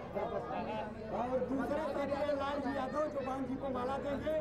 और दूसरे लाल यादव जो पान जी को माला देंगे।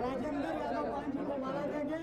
राजेंद्र यादव पान जी को माला देंगे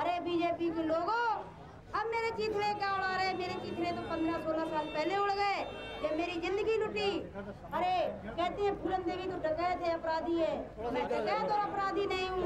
अरे बीजेपी के लोगों अब मेरे चिथड़े क्या उड़ा रहे? मेरे चिथड़े तो पंद्रह सोलह साल पहले उड़ गए, जब मेरी ज़िंदगी लुटी। अरे, कहते हैं फूलन देवी तो डकैत है अपराधी है। मैं डकैत और अपराधी नहीं हूँ।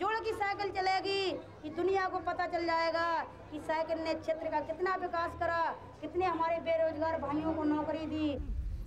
जोड़ की साइकिल चलेगी कि दुनिया को पता चल जाएगा कि साइकिल ने क्षेत्र का कितना विकास करा, कितने हमारे बेरोजगार भाइयों को नौकरी दी।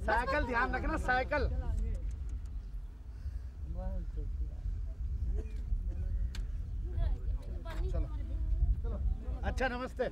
साइकिल ध्यान रखना, साइकिल चलो अच्छा नमस्ते।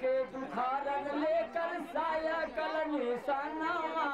के दुखारन लेकर साइकिल निशानावा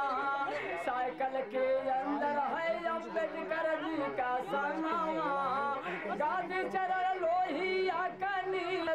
साइकिल के अंदर है अंबेडकर जी का सनावा गांधी चरण लोहिया का नील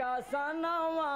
का सनावा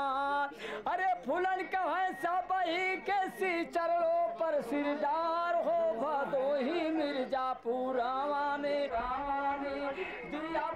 फूलन कहे सब ही के सी चरणों पर सिरदार हो भदोही मिर्जापुरावा में रावा में दिया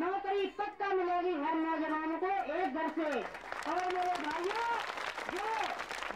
नौकरी पक्का मिलेगी हर नौजवान को एक घर से। और मेरे भाइयों जो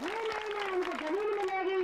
ये नहीं है उनको ज़मीन मिलेगी।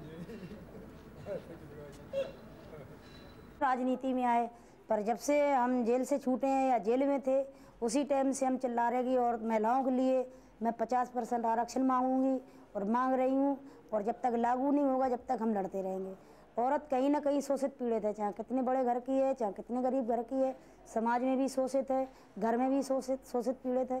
राजनीति में आए पर जब से हम जेल से छूटे हैं या जेल में थे, उसी टाइम से हम चिल्ला रहे कि और महिलाओं के लिए मैं 50 परसेंट आरक्षण मांगूँगी और मांग रही हूँ और जब तक लागू नहीं होगा, जब तक हम लड़ते रहेंगे। औरत कहीं ना कहीं शोषित पीड़ित है, चाहे कितने बड़े घर की है, चाहे कितने गरीब घर की है, समाज में भी शोषित है, घर में भी शोषित शोषित पीड़ित है।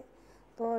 तो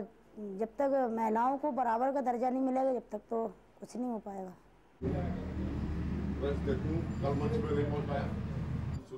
जब तक महिलाओं को बराबर का दर्जा नहीं मिलेगा, जब तक तो कुछ नहीं हो पाएगा।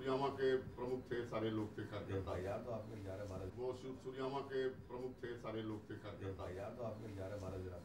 सूर्यामा के प्रमुख थे सारे लोग थे कार्यकर्ता। यार तो आपके ग्यारह बारह वो सूर्यामा के प्रमुख थे सारे लोग थे कार्यकर्ता। यार तो आपके ग्यारह बारह जरा